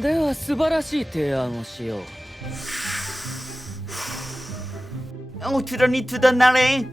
では素晴らしい提案をしよう。らにつだなれ。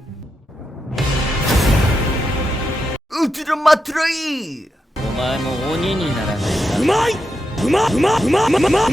らまつらい。お前も鬼にならないうまい！うまうまうまうまうまうまう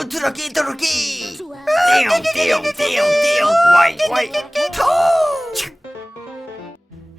うきとるき 띠용 띠용 띠용 띠용 와이 와이 토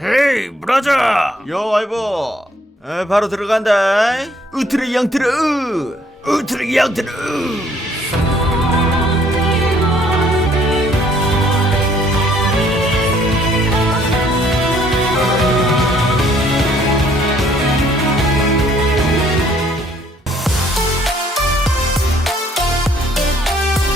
헤이 브라자! 요 와이버 에, 바로 들어간다. 울트라 양트라 으! 울트라 양트라 으